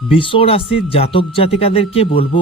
বিশ্ব রাশির জাতক জাতিকাদেরকে বলব,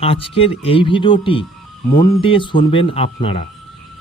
আজকের এই ভিডিওটি মন দিয়ে শুনবেন আপনারা।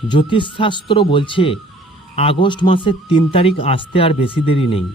জ্যোতিষশাস্ত্র বলছে, আগস্ট মাসের তিন তারিখ আসতে আর বেশি দেরি নেই।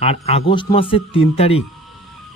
আর আগস্ট মাসের তিন তারিখ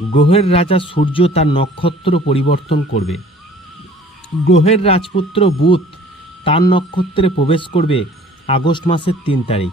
গ্রহের রাজা সূর্য তার নক্ষত্র পরিবর্তন করবে। গ্রহের রাজপুত্র বুধ তার নক্ষত্রে প্রবেশ করবে আগস্ট মাসের তিন তারিখ।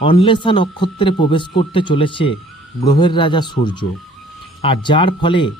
অনলেসা নক্ষত্রে প্রবেশ করতে চলেছে গ্রহের রাজা সূর্য। আর যার ফলে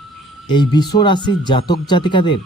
এই বিশ্ব রাশির জাতক জাতিকাদের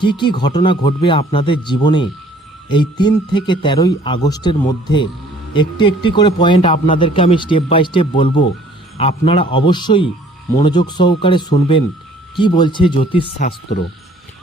কি কি ঘটনা ঘটবে আপনাদের জীবনে এই তিন থেকে তেরোই আগস্টের মধ্যে একটি একটি করে পয়েন্ট আপনাদেরকে আমি স্টেপ বাই স্টেপ বলব। আপনারা অবশ্যই মনোযোগ সহকারে শুনবেন কি বলছে জ্যোতিষশাস্ত্র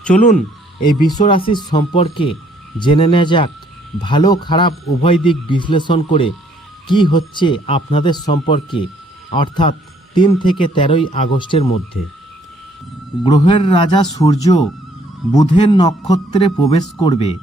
চলুন এই বিশ্ব রাশির সম্পর্কে জেনে নেওয়া যাক, ভালো খারাপ উভয় দিক বিশ্লেষণ করে কি হচ্ছে আপনাদের সম্পর্কে। অর্থাৎ তিন থেকে তেরোই আগস্টের মধ্যে। গ্রহের রাজা সূর্য বুধের নক্ষত্রে প্রবেশ করবে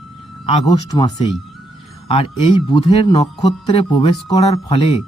আগস্ট মাসেই। আর এই বুধের নক্ষত্রে প্রবেশ করার ফলে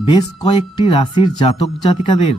বেশ কয়েকটি রাশির জাতক জাতিকাদের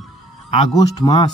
আগস্ট মাস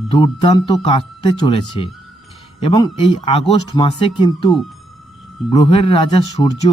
দুর্দান্ত কাটতে চলেছে। এবং এই আগস্ট মাসে কিন্তু গ্রহের রাজা সূর্য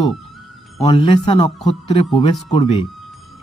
অন্লেষা নক্ষত্রে প্রবেশ করবে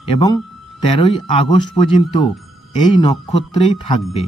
এবং তেরোই আগস্ট পর্যন্ত এই নক্ষত্রেই থাকবে।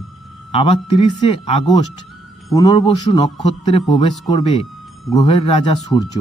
আবার তিরিশে আগস্ট পুনর্বসু নক্ষত্রে প্রবেশ করবে গ্রহের রাজা সূর্য।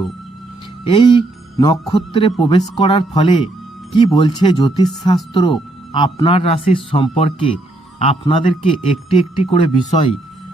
এই নক্ষত্রে প্রবেশ করার ফলে কি বলছে জ্যোতিষশাস্ত্র আপনার রাশির সম্পর্কে? আপনাদেরকে একটি একটি করে বিষয়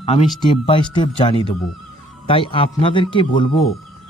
আমি স্টেপ বাই স্টেপ জানিয়ে দেবো। তাই আপনাদেরকে বলব,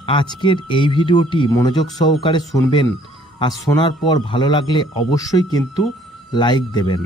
আজকের এই ভিডিওটি মনোযোগ সহকারে শুনবেন। আর শোনার পর ভালো লাগলে অবশ্যই কিন্তু লাইক দেবেন।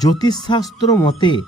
জ্যোতিষশাস্ত্র মতে,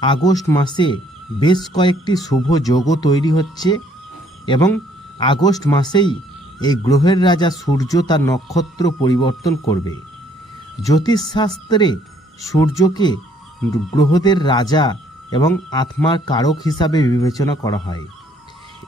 আগস্ট মাসে বেশ কয়েকটি শুভ যোগও তৈরি হচ্ছে এবং আগস্ট মাসেই এই গ্রহের রাজা সূর্য তার নক্ষত্র পরিবর্তন করবে। জ্যোতিষশাস্ত্রে সূর্যকে গ্রহদের রাজা এবং আত্মার কারক হিসাবে বিবেচনা করা হয়।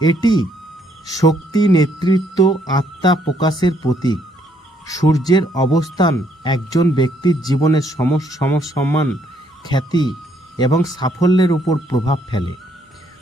এটি শক্তি, নেতৃত্ব, আত্মা প্রকাশের প্রতীক। সূর্যের অবস্থান একজন ব্যক্তির জীবনের সম সমসম্মান খ্যাতি এবং সাফল্যের উপর প্রভাব ফেলে।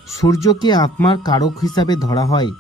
সূর্যকে আত্মার কারক হিসাবে ধরা হয়,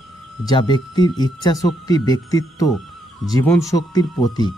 যা ব্যক্তির ইচ্ছাশক্তি, ব্যক্তিত্ব জীবন শক্তির প্রতীক।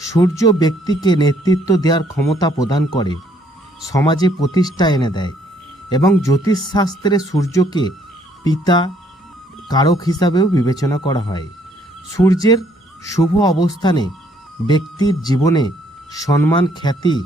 সূর্য ব্যক্তিকে নেতৃত্ব দেওয়ার ক্ষমতা প্রদান করে, সমাজে প্রতিষ্ঠা এনে দেয় এবং জ্যোতিষশাস্ত্রে সূর্যকে পিতা কারক হিসাবেও বিবেচনা করা হয়। সূর্যের শুভ অবস্থানে ব্যক্তির জীবনে সম্মান, খ্যাতি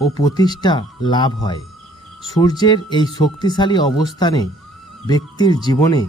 ও প্রতিষ্ঠা লাভ হয়। সূর্যের এই শক্তিশালী অবস্থানে ব্যক্তির জীবনে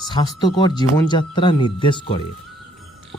স্বাস্থ্যকর জীবনযাত্রা নির্দেশ করে।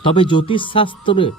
তবে জ্যোতিষশাস্ত্রে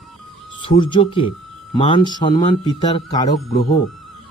সূর্যকে মান, সম্মান, পিতার কারক গ্রহ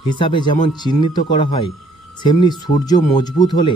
হিসাবে যেমন চিহ্নিত করা হয় সেমনি সূর্য মজবুত হলে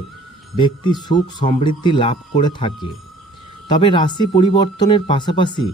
ব্যক্তি সুখ, সমৃদ্ধি লাভ করে থাকে। তবে রাশি পরিবর্তনের পাশাপাশি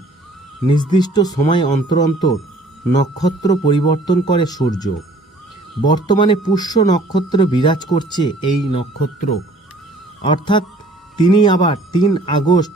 নির্দিষ্ট সময় অন্তর অন্তর নক্ষত্র পরিবর্তন করে সূর্য। বর্তমানে পুষ্য নক্ষত্র বিরাজ করছে এই নক্ষত্র। অর্থাৎ তিনি আবার তিন আগস্ট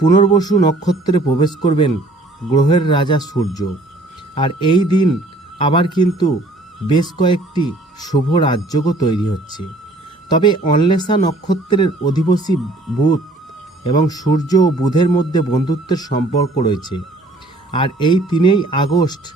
পুনর্বসু নক্ষত্রে প্রবেশ করবেন গ্রহের রাজা সূর্য। আর এই দিন আবার কিন্তু বেশ কয়েকটি শুভ রাজযোগও তৈরি হচ্ছে। তবে অন্লেষা নক্ষত্রের অধিবাসী বুধ এবং সূর্য ও বুধের মধ্যে বন্ধুত্বের সম্পর্ক রয়েছে। আর এই তিনেই আগস্ট,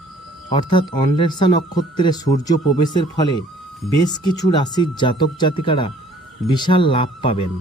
অর্থাৎ অন্লেষা নক্ষত্রে সূর্য প্রবেশের ফলে বেশ কিছু রাশির জাতক জাতিকারা বিশাল লাভ পাবেন।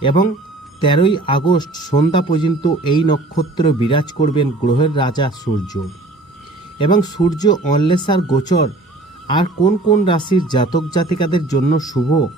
এবং তেরোই আগস্ট সন্ধ্যা পর্যন্ত এই নক্ষত্র বিরাজ করবেন গ্রহের রাজা সূর্য। এবং সূর্য অন্লেষার গোচর আর কোন কোন রাশির জাতক জাতিকাদের জন্য শুভ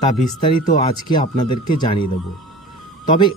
তা বিস্তারিত আজকে আপনাদেরকে জানিয়ে দেব। তবে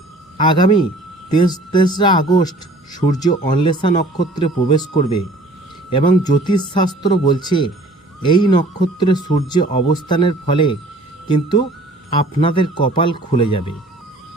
আগামী তেইশ তেসরা আগস্ট সূর্য অন্লেষা নক্ষত্রে প্রবেশ করবে এবং জ্যোতিষশাস্ত্র বলছে, এই নক্ষত্রে সূর্য অবস্থানের ফলে কিন্তু আপনাদের কপাল খুলে যাবে।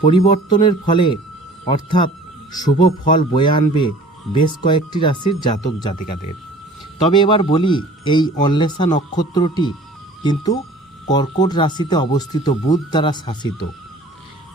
পরিবর্তনের ফলে, অর্থাৎ শুভ ফল বয়ে আনবে বেশ কয়েকটি রাশির জাতক জাতিকাদের। তবে এবার বলি, এই অন্লেষা নক্ষত্রটি কিন্তু কর্কট রাশিতে অবস্থিত বুধ দ্বারা শাসিত।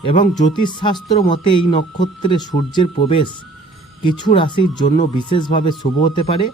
এবং জ্যোতিষশাস্ত্র মতে এই নক্ষত্রে সূর্যের প্রবেশ কিছু রাশির জন্য বিশেষভাবে শুভ হতে পারে।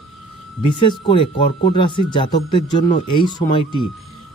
বিশেষ করে কর্কট রাশির জাতকদের জন্য এই সময়টি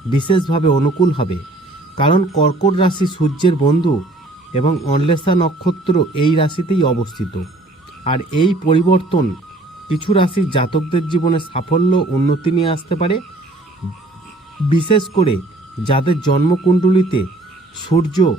বিশেষভাবে অনুকূল হবে। কারণ কর্কট রাশি সূর্যের বন্ধু এবং অন্লেষা নক্ষত্র এই রাশিতেই অবস্থিত। আর এই পরিবর্তন কিছু রাশির জাতকদের জীবনে সাফল্য, উন্নতি নিয়ে আসতে পারে। বিশেষ করে যাদের জন্মকুণ্ডলিতে সূর্য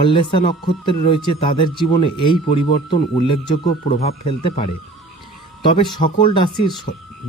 অন্লেষা নক্ষত্রে রয়েছে তাদের জীবনে এই পরিবর্তন উল্লেখযোগ্য প্রভাব ফেলতে পারে। তবে সকল রাশির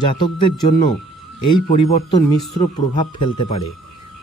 জাতকদের জন্য এই পরিবর্তন মিশ্র প্রভাব ফেলতে পারে।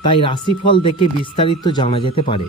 তাই রাশিফল দেখে বিস্তারিত জানা যেতে পারে।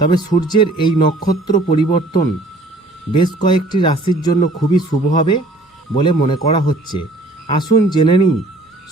তবে সূর্যের এই নক্ষত্র পরিবর্তন বেশ কয়েকটি রাশির জন্য খুবই শুভ হবে বলে মনে করা হচ্ছে। আসুন জেনে নিই,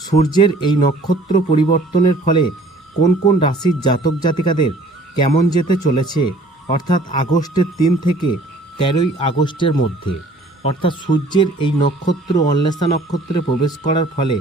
সূর্যের এই নক্ষত্র পরিবর্তনের ফলে কোন কোন রাশির জাতক জাতিকাদের কেমন যেতে চলেছে? অর্থাৎ আগস্টের তিন থেকে তেরোই আগস্টের মধ্যে। অর্থাৎ সূর্যের এই নক্ষত্র অন্লেষা নক্ষত্রে প্রবেশ করার ফলে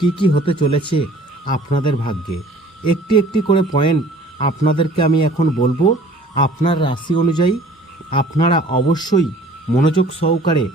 কি কি হতে চলেছে আপনাদের ভাগ্যে? একটি একটি করে পয়েন্ট আপনাদেরকে আমি এখন বলব। আপনার রাশি অনুযায়ী আপনারা অবশ্যই মনোযোগ সহকারে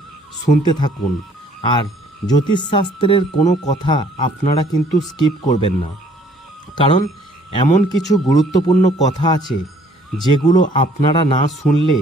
শুনতে থাকুন। আর জ্যোতিষশাস্ত্রের কোনো কথা আপনারা কিন্তু স্কিপ করবেন না। কারণ এমন কিছু গুরুত্বপূর্ণ কথা আছে, যেগুলো আপনারা না শুনলে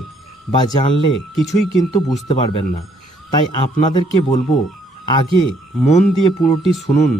বা জানলে কিছুই কিন্তু বুঝতে পারবেন না। তাই আপনাদেরকে বলব, আগে মন দিয়ে পুরোটি শুনুন,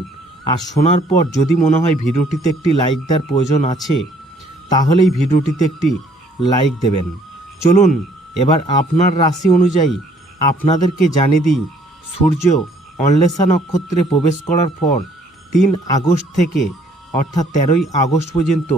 আর শোনার পর যদি মনে হয় ভিডিওটিতে একটি লাইক দেওয়ার প্রয়োজন আছে, তাহলেই ভিডিওটিতে একটি লাইক দেবেন। চলুন, এবার আপনার রাশি অনুযায়ী আপনাদেরকে জানিয়ে দিই, সূর্য অন্লেষা নক্ষত্রে প্রবেশ করার পর তিন আগস্ট থেকে অর্থাৎ তেরোই আগস্ট পর্যন্ত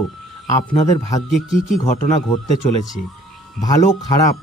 আপনাদের ভাগ্যে কি কি ঘটনা ঘটতে চলেছে, ভালো খারাপ,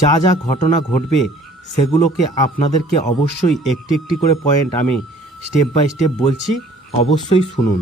যা যা ঘটনা ঘটবে সেগুলোকে আপনাদেরকে অবশ্যই একটি একটি করে পয়েন্ট আমি স্টেপ বাই স্টেপ বলছি, অবশ্যই শুনুন।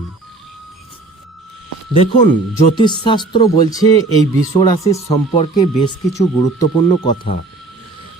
দেখুন, জ্যোতিষশাস্ত্র বলছে এই বিশ্ব রাশির সম্পর্কে বেশ কিছু গুরুত্বপূর্ণ কথা।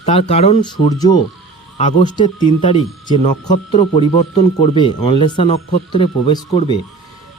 তার কারণ সূর্য আগস্টের তিন তারিখ যে নক্ষত্র পরিবর্তন করবে অন্লেষা নক্ষত্রে প্রবেশ করবে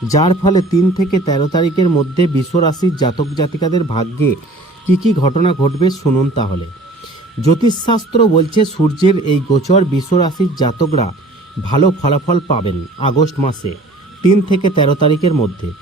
যার ফলে তিন থেকে তেরো তারিখের মধ্যে বিশ্ব রাশির জাতক জাতিকাদের ভাগ্যে কি কি ঘটনা ঘটবে শুনুন তাহলে। জ্যোতিষশাস্ত্র বলছে সূর্যের এই গোচর বিশ্ব রাশির জাতকরা ভালো ফলাফল পাবেন আগস্ট মাসে, তিন থেকে তেরো তারিখের মধ্যে।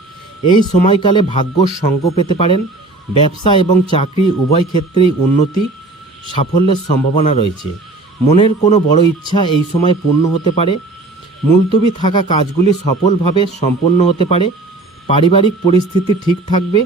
এই সময়কালে ভাগ্যর সঙ্গ পেতে পারেন, ব্যবসা এবং চাকরি উভয় ক্ষেত্রেই উন্নতি, সাফল্যের সম্ভাবনা রয়েছে। মনের কোনো বড় ইচ্ছা এই সময় পূর্ণ হতে পারে মুলতবি থাকা কাজগুলি সফলভাবে সম্পন্ন হতে পারে, পারিবারিক পরিস্থিতি ঠিক থাকবে,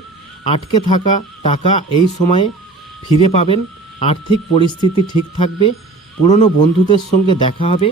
আটকে থাকা টাকা এই সময়ে ফিরে পাবেন, আর্থিক পরিস্থিতি ঠিক থাকবে, পুরনো বন্ধুদের সঙ্গে দেখা হবে,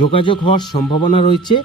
যোগাযোগ হওয়ার সম্ভাবনা রয়েছে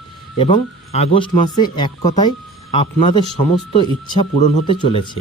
এবং আগস্ট মাসে এক কথায় আপনাদের সমস্ত ইচ্ছা পূরণ হতে চলেছে।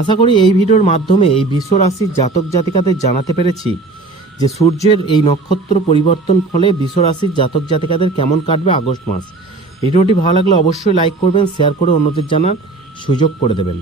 আশা করি এই ভিডিওর মাধ্যমে এই বিশ্ব রাশির জাতক জাতিকাদের জানাতে পেরেছি। যে সূর্যের এই নক্ষত্র পরিবর্তন ফলে বিশ্বরাশির জাতক জাতিকাদের কেমন কাটবে আগস্ট মাস। ভিডিওটি ভালো লাগলে অবশ্যই লাইক করবেন শেয়ার করে অন্যদের জানার সুযোগ করে দেবেন।